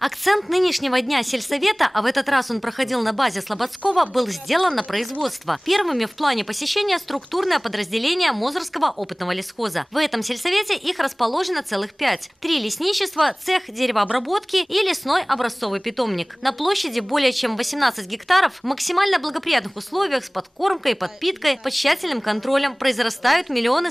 Акцент нынешнего дня сельсовета, а в этот раз он проходил на базе Слободского, был сделан на производство. Первыми в плане посещения структурное подразделение Мозырского опытного лесхоза. В этом сельсовете их расположено целых пять. Три лесничества, цех деревообработки и лесной образцовый питомник. На площади более чем 18 гектаров в максимально благоприятных условиях с подкормкой, подпиткой, под тщательным контролем произрастают миллионы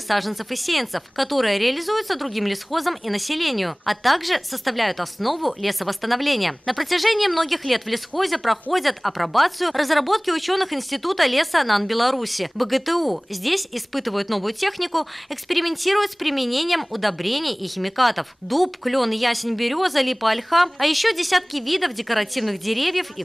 саженцев и сеянцев, которые реализуются другим лесхозом и населению, а также составляют основу лесовосстановления восстановления. На протяжении многих лет в лесхозе проходят апробацию разработки ученых Института леса НАН Беларуси, БГТУ. Здесь испытывают новую технику, экспериментируют с применением удобрений и химикатов. Дуб, клен, ясень, береза, липа, ольха, а еще десятки видов декоративных деревьев и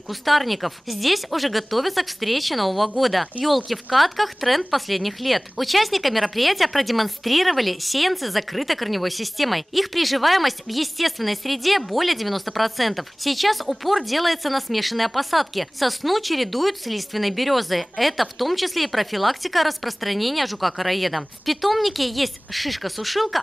кустарников. Здесь уже готовятся к встрече Нового года. Елки в катках – тренд последних лет. Участники мероприятия продемонстрировали сеянцы закрытой корневой системой. Их приживаемость в естественной среде более 90%. 10%. Сейчас упор делается на смешанные посадки. Сосну чередуют с лиственной березой. Это в том числе и профилактика распространения жука-караеда. В питомнике есть шишка-сушилка,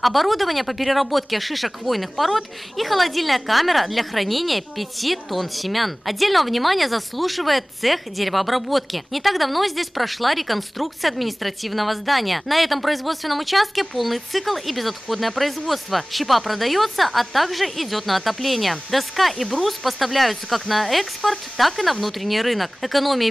оборудование по переработке шишек хвойных пород и холодильная камера для хранения 5 тонн семян. Отдельного внимания заслуживает цех деревообработки. Не так давно здесь прошла реконструкция административного здания. На этом производственном участке полный цикл и безотходное производство. Щепа продается, а также идет на отопление. Доска Доска и брус поставляются как на экспорт, так и на внутренний рынок. Экономия и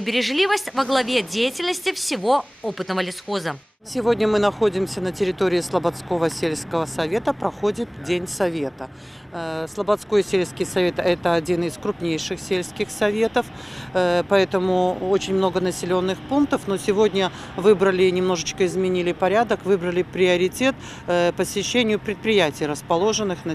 бережливость во главе деятельности всего опытного лесхоза. Сегодня мы находимся на территории Слободского сельского совета. Проходит День совета. Э, Слободской сельский совет – это один из крупнейших сельских советов, э, поэтому очень много населенных пунктов. Но сегодня выбрали, немножечко изменили порядок, выбрали приоритет э, посещению предприятий, расположенных на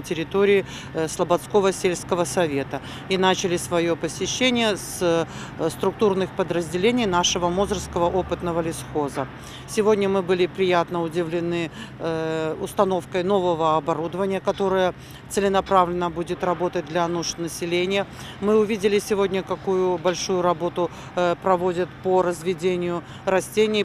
территории Слободского сельского совета. И начали свое посещение с структурных подразделений нашего Мозырского опытного лесхоза. Сегодня мы мы были приятно удивлены э, установкой нового оборудования, которое целенаправленно будет работать для нужд населения. Мы увидели сегодня, какую большую работу э, проводят по разведению растений,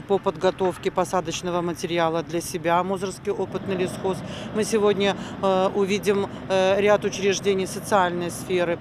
по подготовке посадочного материала для себя Мозырский опытный лесхоз. Мы сегодня э, увидим ряд учреждений социальной сферы.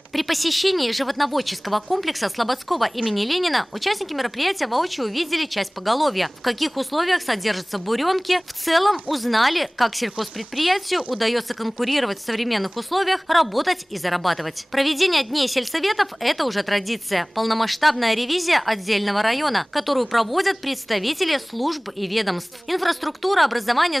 При посещении животноводческого комплекса Слободского имени Ленина участники мероприятия воочию увидели часть поголовья, в каких условиях содержатся буренки, в целом узнали, как сельхозпредприятию удается конкурировать в современных условиях, работать и зарабатывать. Проведение дней сельсоветов – это уже традиция. Полномасштабная ревизия отдельного района, которую проводят представители служб и ведомств. Инфраструктура, образование,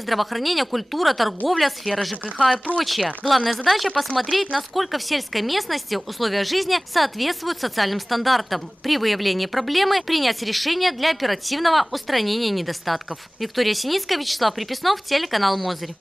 здравоохранение, культура, торговля, сфера ЖКХ и прочее. Главная задача – посмотреть, насколько в сельской местности условия жизни соответствуют социальным стандартам. При выявлении проблемы принять решение для оперативного устранения недостатков. Виктория Синицкая, Вячеслав Приписнов, телеканал «Мозырь».